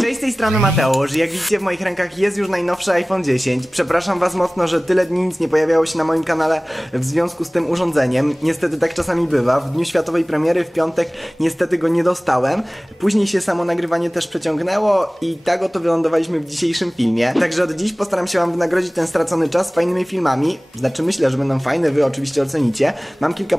Cześć, z tej strony Mateusz. Jak widzicie w moich rękach jest już najnowszy iPhone 10. Przepraszam was mocno, że tyle dni nic nie pojawiało się na moim kanale w związku z tym urządzeniem. Niestety tak czasami bywa. W dniu światowej premiery w piątek niestety go nie dostałem. Później się samo nagrywanie też przeciągnęło i tak oto wylądowaliśmy w dzisiejszym filmie. Także od dziś postaram się wam wynagrodzić ten stracony czas fajnymi filmami. Znaczy myślę, że będą fajne, wy oczywiście ocenicie. Mam kilka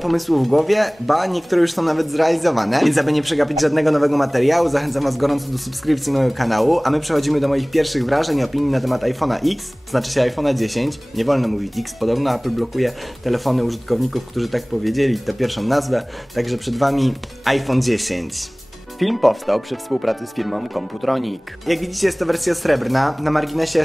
pomysłów w głowie, ba niektóre już są nawet zrealizowane. Więc aby nie przegapić żadnego nowego materiału, zachęcam was gorąco do subskrypcji mojego kanału, a my przechodzimy do moich pierwszych wrażeń i opinii na temat iPhone'a X, znaczy się iPhone'a 10. Nie wolno mówić X, podobno Apple blokuje telefony użytkowników, którzy tak powiedzieli, tę pierwszą nazwę. Także przed wami iPhone 10. Film powstał przy współpracy z firmą Computronic. Jak widzicie jest to wersja srebrna, na marginesie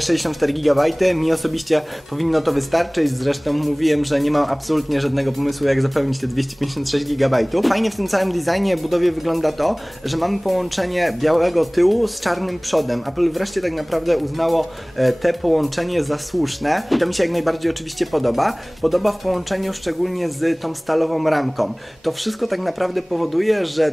64 GB, mi osobiście powinno to wystarczyć, zresztą mówiłem, że nie mam absolutnie żadnego pomysłu jak zapełnić te 256 GB. Fajnie w tym całym designie, budowie wygląda to, że mamy połączenie białego tyłu z czarnym przodem. Apple wreszcie tak naprawdę uznało e, te połączenie za słuszne i to mi się jak najbardziej oczywiście podoba. Podoba w połączeniu szczególnie z tą stalową ramką. To wszystko tak naprawdę powoduje, że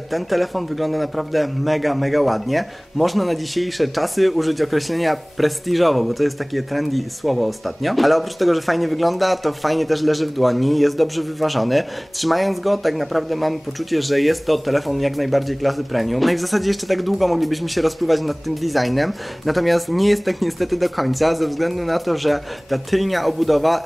ten telefon wygląda na naprawdę mega, mega ładnie. Można na dzisiejsze czasy użyć określenia prestiżowo, bo to jest takie trendy słowo ostatnio. Ale oprócz tego, że fajnie wygląda, to fajnie też leży w dłoni, jest dobrze wyważony. Trzymając go, tak naprawdę mam poczucie, że jest to telefon jak najbardziej klasy premium. No i w zasadzie jeszcze tak długo moglibyśmy się rozpływać nad tym designem, natomiast nie jest tak niestety do końca, ze względu na to, że ta tylnia obudowa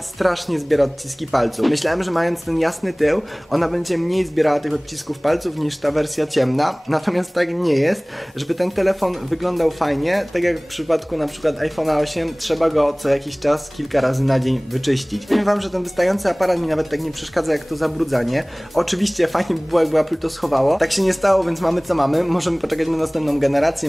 strasznie zbiera odciski palców. Myślałem, że mając ten jasny tył, ona będzie mniej zbierała tych odcisków palców niż ta wersja ciemna, natomiast natomiast tak nie jest, żeby ten telefon wyglądał fajnie, tak jak w przypadku na przykład iPhone'a 8, trzeba go co jakiś czas, kilka razy na dzień wyczyścić. Powiem wam, że ten wystający aparat mi nawet tak nie przeszkadza jak to zabrudzanie. Oczywiście fajnie by było jakby Apple to schowało. Tak się nie stało, więc mamy co mamy. Możemy poczekać na następną generację,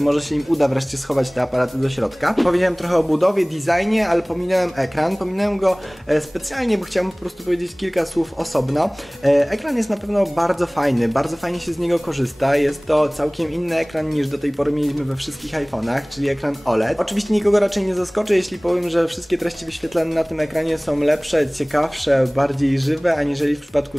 może się im uda wreszcie schować te aparaty do środka. Powiedziałem trochę o budowie, designie, ale pominąłem ekran. Pominąłem go e, specjalnie, bo chciałem po prostu powiedzieć kilka słów osobno. E, ekran jest na pewno bardzo fajny, bardzo fajnie się z niego korzysta. Jest to całkiem inny ekran niż do tej pory mieliśmy we wszystkich iPhone'ach, czyli ekran OLED. Oczywiście nikogo raczej nie zaskoczę, jeśli powiem, że wszystkie treści wyświetlane na tym ekranie są lepsze, ciekawsze, bardziej żywe, aniżeli w przypadku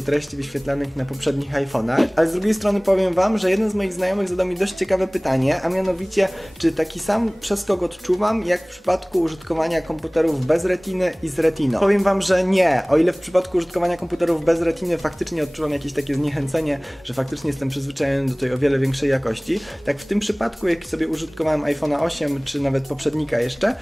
treści wyświetlanych na poprzednich iPhone'ach. Ale z drugiej strony powiem Wam, że jeden z moich znajomych zadał mi dość ciekawe pytanie, a mianowicie, czy taki sam przeskok odczuwam, jak w przypadku użytkowania komputerów bez retiny i z retiną. Powiem Wam, że nie. O ile w przypadku użytkowania komputerów bez retiny faktycznie odczuwam jakieś takie zniechęcenie, że faktycznie jestem przyzwyczajony do tej o wiele większej jakości. Tak w tym przypadku, jak sobie użytkowałem iPhone'a 8 czy nawet poprzednika jeszcze,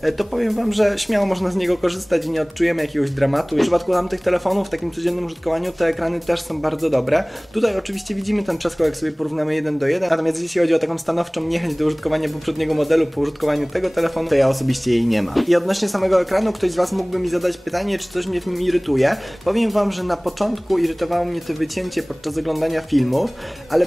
e, to powiem Wam, że śmiało można z niego korzystać i nie odczujemy jakiegoś dramatu. W przypadku tamtych telefonów w takim codziennym użytkowaniu te ekrany też są bardzo dobre. Tutaj oczywiście widzimy ten przeskok, jak sobie porównamy jeden do jeden, natomiast jeśli chodzi o taką stanowczą niechęć do użytkowania poprzedniego modelu po użytkowaniu tego telefonu, to ja osobiście jej nie mam. I odnośnie samego ekranu, ktoś z Was mógłby mi zadać pytanie, czy coś mnie w nim irytuje. Powiem Wam, że na początku irytowało mnie to wycięcie podczas oglądania filmów, ale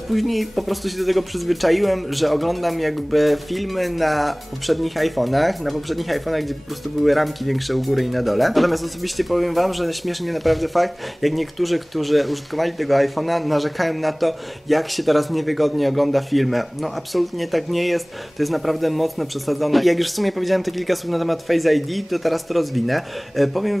później po prostu się do tego przyzwyczaiłem, że oglądam jakby filmy na poprzednich iPhone'ach, na poprzednich iPhone'ach, gdzie po prostu były ramki większe u góry i na dole. Natomiast osobiście powiem Wam, że śmieszy mnie naprawdę fakt, jak niektórzy, którzy użytkowali tego iPhone'a, narzekają na to, jak się teraz niewygodnie ogląda filmy. No absolutnie tak nie jest, to jest naprawdę mocno przesadzone. I jak już w sumie powiedziałem te kilka słów na temat Face ID, to teraz to rozwinę. E, powiem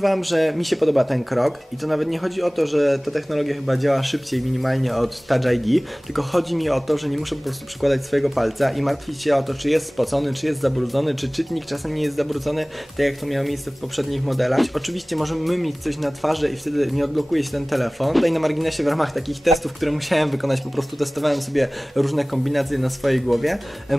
Wam, że mi się podoba ten krok i to nawet nie chodzi o to, że ta technologia chyba działa szybciej minimalnie od Touch ID, tylko chodzi mi o to, że nie muszę po prostu przykładać swojego palca i martwić się o to, czy jest spocony, czy jest zabrudzony, czy czytnik czasem nie jest zabrudzony, tak jak to miało miejsce w poprzednich modelach. Oczywiście możemy mieć coś na twarzy i wtedy nie odblokuje się ten telefon. Tutaj na marginesie w ramach takich testów, które musiałem wykonać, po prostu testowałem sobie różne kombinacje na swojej głowie. E,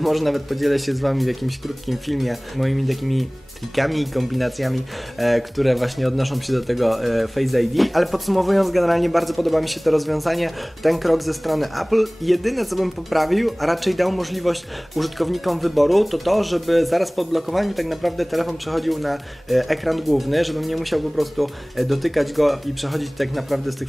może nawet podzielę się z Wami w jakimś krótkim filmie moimi takimi trikami i kombinacjami, e, które właśnie odnoszą się do tego e, Face ID. Ale podsumowując, generalnie bardzo podoba mi się to rozwiązanie, ten krok ze strony Apple. Jedyne co bym poprawił, a raczej dał możliwość użytkownikom wyboru, to to, żeby zaraz po odblokowaniu tak naprawdę telefon przechodził na e, ekran główny, żebym nie musiał po prostu e, dotykać go i przechodzić tak naprawdę z tych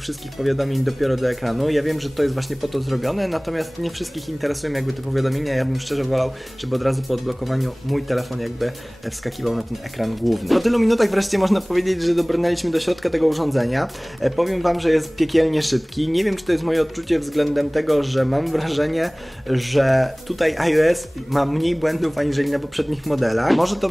wszystkich powiadomień dopiero do ekranu. Ja wiem, że to jest właśnie po to zrobione, natomiast nie wszystkich interesują jakby te powiadomienia. Ja bym szczerze wolał, żeby od razu po odblokowaniu mój telefon jakby e, wskakiwał na ten ekran główny. Po tylu minutach wreszcie można powiedzieć, że dobrnęliśmy do środka tego urządzenia. Powiem Wam, że jest piekielnie szybki. Nie wiem, czy to jest moje odczucie względem tego, że mam wrażenie, wrażenie, że tutaj iOS ma mniej błędów aniżeli na poprzednich modelach. Może to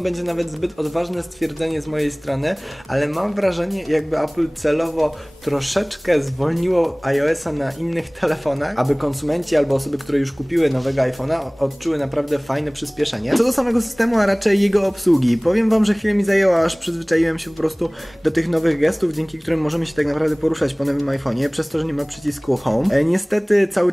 będzie nawet zbyt odważne stwierdzenie z mojej strony, ale mam wrażenie, jakby Apple celowo troszeczkę zwolniło iOS-a na innych telefonach, aby konsumenci albo osoby, które już kupiły nowego iPhone'a odczuły naprawdę fajne przyspieszenie. Co do samego systemu, a raczej jego obsługi, powiem wam, że chwilę mi zajęło, aż przyzwyczaiłem się po prostu do tych nowych gestów, dzięki którym możemy się tak naprawdę poruszać po nowym iPhone'ie, przez to, że nie ma przycisku Home. E, niestety cały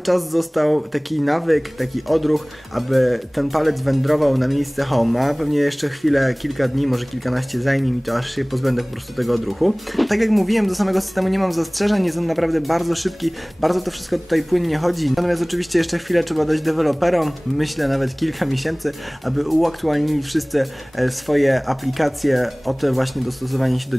czas został taki nawyk, taki odruch, aby ten palec wędrował na miejsce Home'a. Pewnie jeszcze chwilę, kilka dni, może kilkanaście zajmie mi to, aż się pozbędę po prostu tego odruchu. Tak jak mówiłem, do samego systemu nie mam zastrzeżeń, jest on naprawdę bardzo szybki, bardzo to wszystko tutaj płynnie chodzi. Natomiast oczywiście jeszcze chwilę trzeba dać deweloperom, myślę nawet kilka miesięcy, aby uaktualnili wszyscy e, swoje aplikacje o te właśnie dostosowanie się do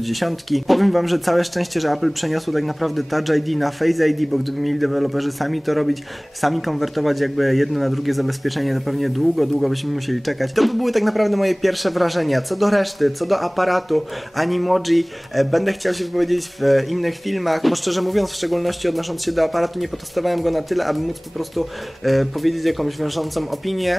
dziesiątki. Powiem wam, że całe szczęście, że Apple przeniosło tak naprawdę Touch ID na Face ID, bo gdyby mieli deweloperzy sami to robić, sami konwertować jakby jedno na drugie zabezpieczenie, to pewnie długo, długo byśmy musieli czekać. To by były tak naprawdę moje pierwsze wrażenia. Co do reszty, co do aparatu, Animoji, e, będę chciał się wypowiedzieć w e, innych filmach, bo szczerze mówiąc, w szczególności odnosząc się do aparatu, nie potestowałem go na tyle, aby móc po prostu e, powiedzieć jakąś wiążącą opinię.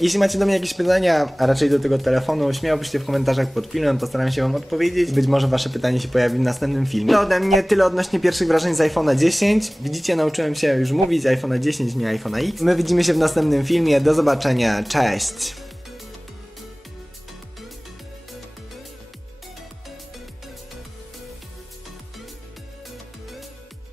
Jeśli macie do mnie jakieś pytania, a raczej do tego telefonu, śmiało piszcie w komentarzach pod filmem, postaram się wam odpowiedzieć. Być może wasze pytanie się pojawi w następnym filmie. To ode mnie tyle odnośnie pierwszych wrażeń z iPhone'a 10. Widzicie, nauczyłem się już mówić iPhone'a 10, nie iPhone'a X. My widzimy się w następnym filmie. Do zobaczenia. Cześć!